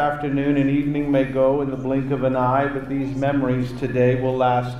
afternoon and evening may go in the blink of an eye, but these memories today will last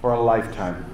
for a lifetime.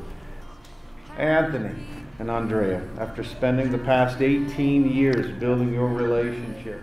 Anthony and Andrea, after spending the past 18 years building your relationship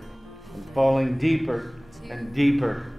and falling deeper and deeper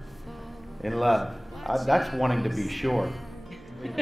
in love, uh, that's wanting to be sure.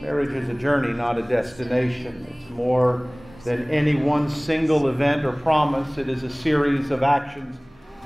Marriage is a journey, not a destination. It's more than any one single event or promise. It is a series of actions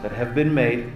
that have been made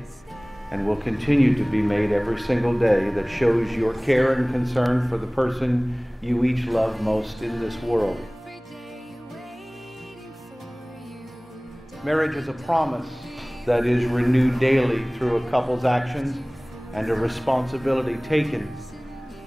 and will continue to be made every single day that shows your care and concern for the person you each love most in this world. Marriage is a promise that is renewed daily through a couple's actions and a responsibility taken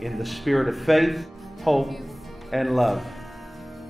in the spirit of faith, hope, and love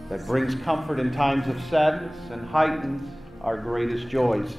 that brings comfort in times of sadness and heightens our greatest joys.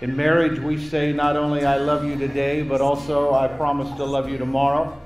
In marriage, we say not only I love you today, but also I promise to love you tomorrow,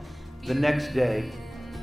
the next day,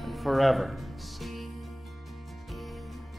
and forever.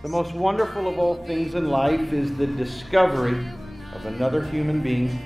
The most wonderful of all things in life is the discovery of another human being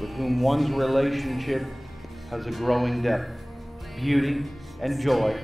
with whom one's relationship has a growing depth, beauty, and joy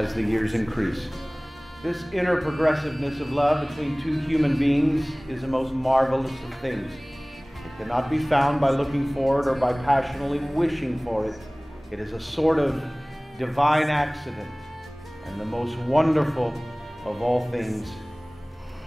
as the years increase. This inner progressiveness of love between two human beings is the most marvelous of things. It cannot be found by looking for it or by passionately wishing for it. It is a sort of divine accident and the most wonderful of all things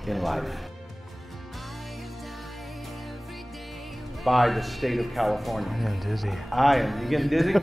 in life. By the state of California. I'm dizzy. I am. You getting dizzy?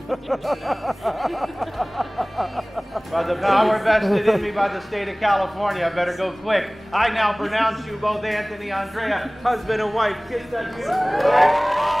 by the power vested in me by the state of California, I better go quick. I now pronounce you both Anthony Andrea, husband and wife. Kiss that beautiful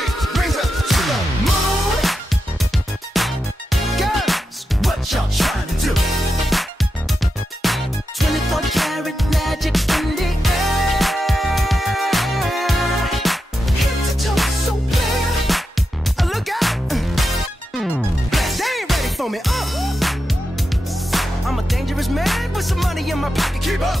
in my pocket. Keep up.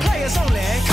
Players only.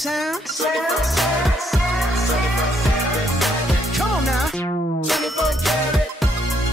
Sound? Come on now. 24 karat,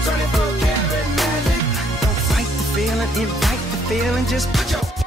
24 karat magic. Don't fight the feeling, invite the feeling. Just put your up.